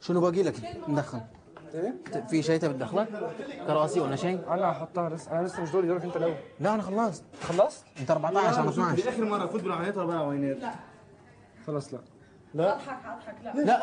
شنو باقي لك؟ ندخن إيه في شيء تبي تدخله؟ كراسي ولا شيء أنا هحطها لسه أنا لسه مش دوري دورك انت الأول. لا أنا خلصت. خلصت؟ انت 14 أنا 12 اخر مرة فوت بالعينات ولا بالعينات؟ خلاص لا. لا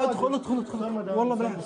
ادخل ادخل ادخل والله بالعكس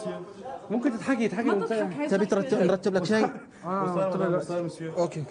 ممكن تضحكي تضحكي تبي ترتب نرتب لك شيء آه لا أوكي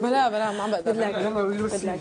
بلا بلا ما عم بقدر بدلك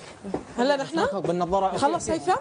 هلا نحن بالنظاره خلص هيثم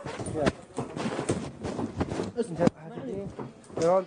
يلا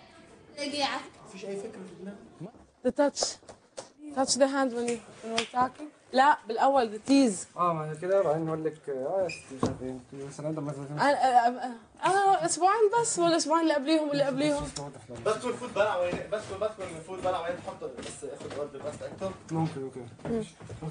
the touch touch the hand when you when we're talking. لا بالأول the tease. آه ما هي كده بعدين نقول لك آه يا ستي مش عارف إيه مثلا مثلا أنا أنا أسبوعين بس ولا أسبوعين اللي قبليهم اللي قبليهم. بس كل فوت بلع بس كل بس كل فوت بلع عينات تحط بس اخد ورد بس أكتر. ممكن أوكي.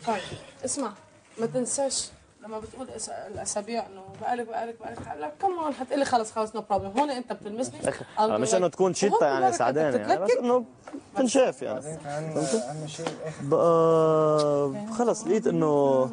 طيب اسمع. ما تنساش. لما بتقول أس- الأسابيع إنه بقالك بقالك بقالك لا كمان حتقلي خلص خلص نو بروبلم هون أنت بتلمسني. آه، مش إنه تكون شتا يعني أنت يعني بس. إنه تنشاف يعني. بقى خلص لقيت إنه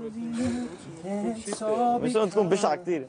مش إنه تكون بشعة كثير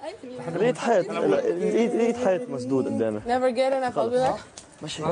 لقيت حيط لقيت لقيت حيط مسدود قدامي. Never get enough I'll be like ماشي.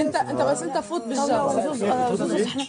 انت أنت بس أنت فوت بالجو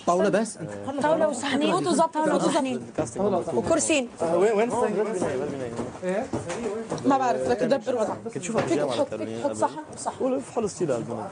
طاولة بس. طاولة وصحنين فوت وظبط طاولة وصحنين وكرسين وين وين ما بعرف لك دبر وضعك كنت شوفها على تحط تحط صحن صح قول في البنود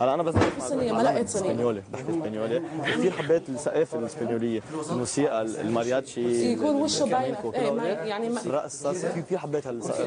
هلا أنا بس صينية، ما لقيت صينية. إسبانيولي بحكي إسبانيولي. كثير حبيت الثقافه الإسبانيولية الموسيقى المارياتشي يكون وشه باين إيه هؤلاء. يعني الرقص كثير كثير حبيت هالثقافه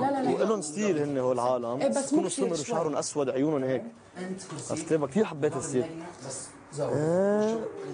لا لا لا. لهم style هن هو العالم. إيه، بس كثير سمر. وشعرهم أسود عيونهم هيك. عرفت كثير حبيت ال style. إيه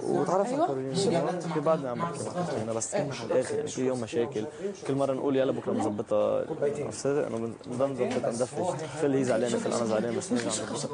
وتعرفت على كارولينا في بعدني عم بحكي بس على الآخر يعني كل يوم مشاكل. كل مرة نقول يلا بكرة بنظبطها عرفت انه بنضل نظبط ندفش full هي زعلانة full أنا زعلان بس نظبطها.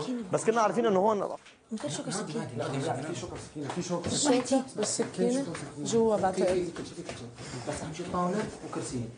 كنا عارفين انه هون من غير شوكة سكين الشوكة والسكينة جوا بعتقد بس أهم شيء طاولة وكرسيين.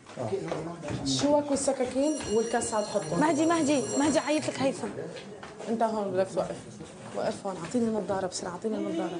الشوك والسكاكين والكاسة تحطهم مهدي مهدي مهدي عيط لك هيثم. انت هون بدك توقف. وقف هون أعطيني النظارة بسرعة أعطيني النظارة.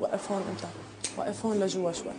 وقف هون أنت وقف هون لجوا شوي.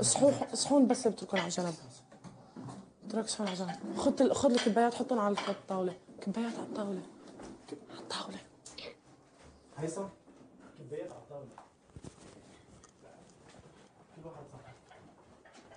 صحون صحون بس بتركون على جنب اترك صحون على جنب خذ خذ الكبايات حطهم على الطاولة. كبايات على الطاولة. على الطاولة هيثم كبايات على الطاوله كل واحد صح.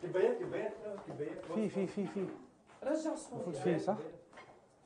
كبايات كبايات كبايات في في في في. رجع المفروض في صح؟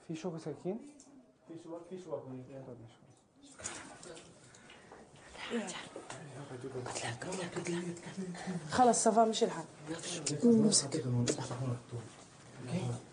في شوكة سكين؟ في شوك في شوك خلص ça va مشي الحال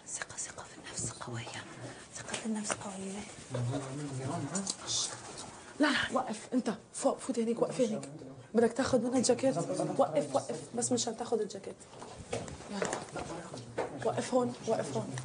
ثقة ثقة في النفس قوية. ثقة في النفس قوية. لا لا وقف. انت فوق فوت هنيك وقف هنيك بدك تاخذ منها الجاكيت؟ وقف وقف. بس مشان تاخذ الجاكيت. وقف هون وقف هون.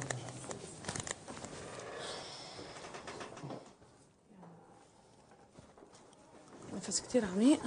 نفس كتير عميق.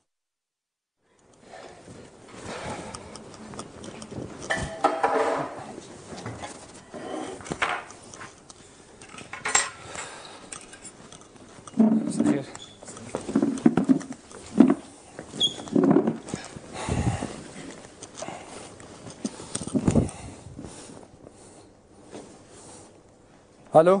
ألو؟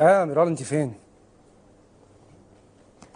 آه ميرال انت فين؟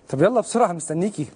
طب يلا بسرعة مستنيكي.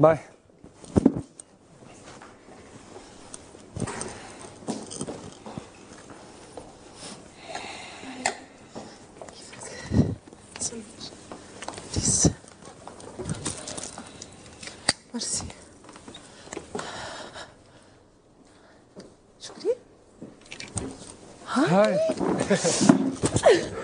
bye please merci شكري هاي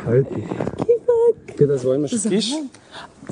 حبيبتي كيفك كده أسبوعين ما شفتكيش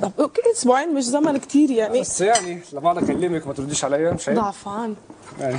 طب أوكي أسبوعين مش زمن كتير يعني بس يعني لما اقعد اكلمك ما ترديش عليا مش عيب ضعفان يعني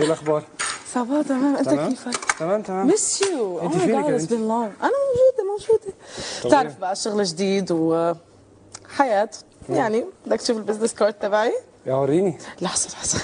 إيه الاخبار صباح تمام انت. كيفك؟ تمام تمام مس يو انت فينك لونج أنا موجوده موجوده بتعرف بقى شغل جديد وحياه يعني بدك تشوف البزنس كارد تبعي يا وريني لحظه لحظه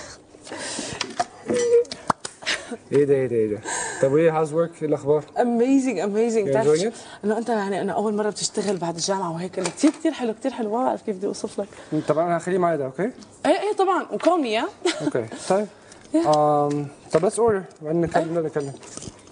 إيه ده إيه ده إيه ده طب وايه how's work إيه الأخبار؟ amazing amazing it? إنه أنت يعني أنا أول مرة بتشتغل بعد الجامعة وهيك. كثير كثير حلو كثير حلو. ما بعرف كيف بدي أوصف لك. طب أنا هخليه معايا ده okay؟ إيه إيه طبعا. و call me okay. طيب. um, طب let's order. بعدين نتكلم نبدا نتكلم.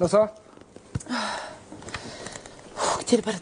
لو صح؟ كثير برد.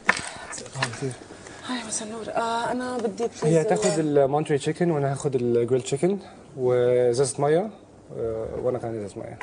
Hi مساء النور. آه أنا بدي please هي هتاخد ال Monterey chicken وأنا هاخد ال grilled chicken وازازه مية. آه، وأنا كمان ازازه مية.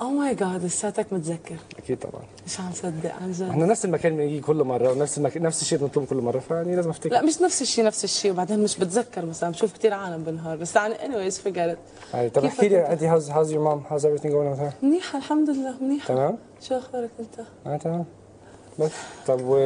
oh my God لساتك متذكر؟ أكيد طبعا. مش عم صدق عن جد إحنا نفس المكان بنيجي كل مرة ونفس المكان نفس الشيء بنطلبه كل مرة فيعني لازم أفتكر. لا مش نفس الشيء نفس الشيء وبعدين مش بتذكر مثلا بشوف كثير عالم بالنهار بس يعني forget it. يعني طب احكي لي؟ انت how's how's your mom how's everything going with her? منيحة الحمد لله منيحة. تمام؟ شو أخبارك أنت؟ آه تمام. بس طب و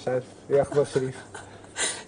مش عارف إيه أخبار شريف؟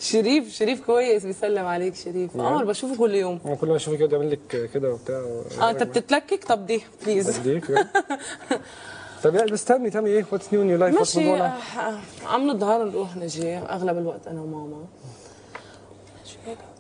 شريف شريف كويس بيسلم عليك شريف عمر بشوفه كل يوم أنا كل ما اشوفك كده بيعمل لك كده وبتاع آه انت بتتلكك طب دي بليز بديك طب يا بس tell me إيه new in your life what's ماشي آه، آه، عم نظهر نروح نجي أغلب الوقت أنا وماما؟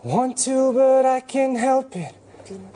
Want to, but I can't help it.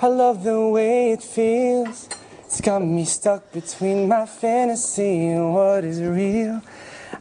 I love the way it feels. It's got me stuck between my fantasy and what is real.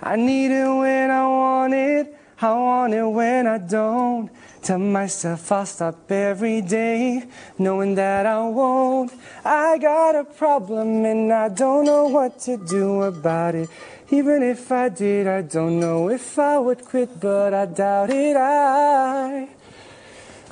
I need it when I want it. I want it when I don't. Tell myself I'll stop every day, knowing that I won't. I got a problem and I don't know what to do about it. Even if I did, I don't know if I would quit, but I doubt it. I.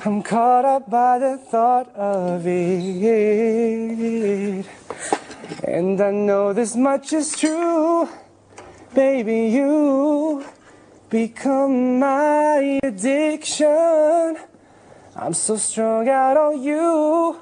I'm caught up by the thought of it. And I know this much is true. Baby, you become my addiction. I'm so strung out on you.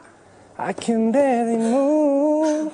I can barely move.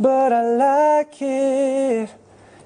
But I like it.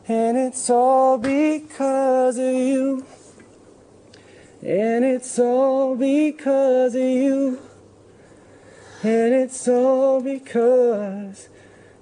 And it's all because of you. And it's all because of you. And it's all because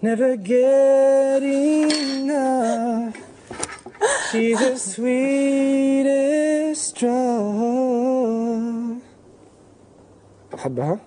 never get enough. She's the sweetest drug. أحبها؟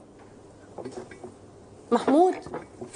محمود.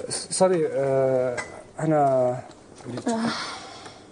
سوري آه أنا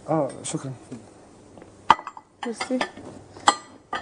آه شكرا. ميرسي.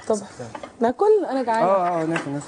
طب ناكل؟ أنا جعانة. آه آه ناكل ناكل.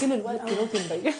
كل الوقت كيلوتي مبين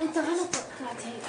انت غلط طلعت هيك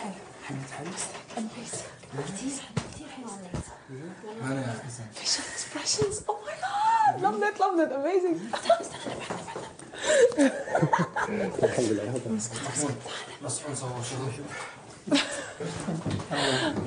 كثير كثير حلو عليك facial expressions oh my god loved it loved it amazing.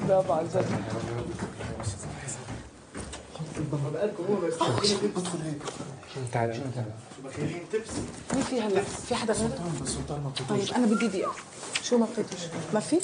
برافو عن جد تعالى مين في هلا في حدا غير طيب أنا بدي دقيقة. شو ما بقيتوش ما في؟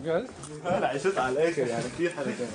بجد؟ أنا عشت على الآخر يعني كثير حركات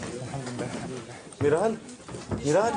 ميرال؟ ميرال؟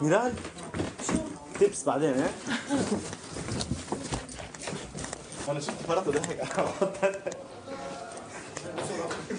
ميرال؟ تبس بعدين ها؟ أنا شفت فرط وضحك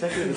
شكلي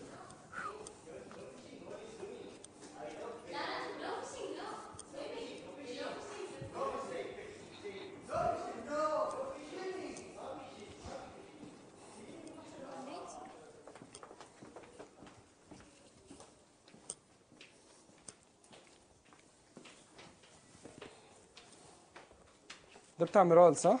ده بتاع ميرال صح؟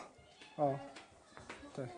آه. طيب.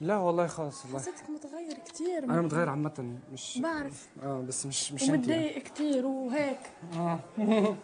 لا والله خالص والله. حسيتك متغير كتير. أنا متغير عامة مش بعرف. آه بس مش مش انت يعني. ومتضايق كتير وهيك.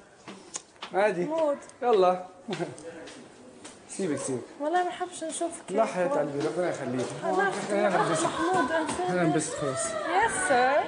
عادي. موت. يلا. سيبك سيبك. والله ما بحبش نشوفك لا حياة قلبي ربنا يخليك. هنبسط محمود أنا هنبسط خلاص. يس سير.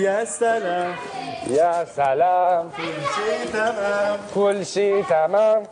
يا سلام. يا سلام. شيء تمام. كل شيء تمام.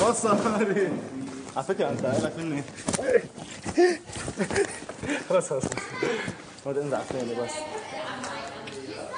مصاري على فكرة أنت لك مني. خلاص خلاص. ما بدي انزع فيني بس.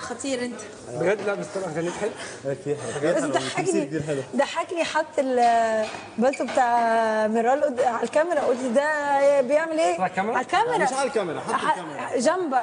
خطير أنت. بجد؟ لا بس طبعا غنيت حلو. كثير حلو. بس ضحكني. ضحكني حط البلطو بتاع ميرال على الكاميرا. قلت ده بيعمل إيه؟ على الكاميرا؟ على الكاميرا. مش على الكاميرا حط الكاميرا. جنب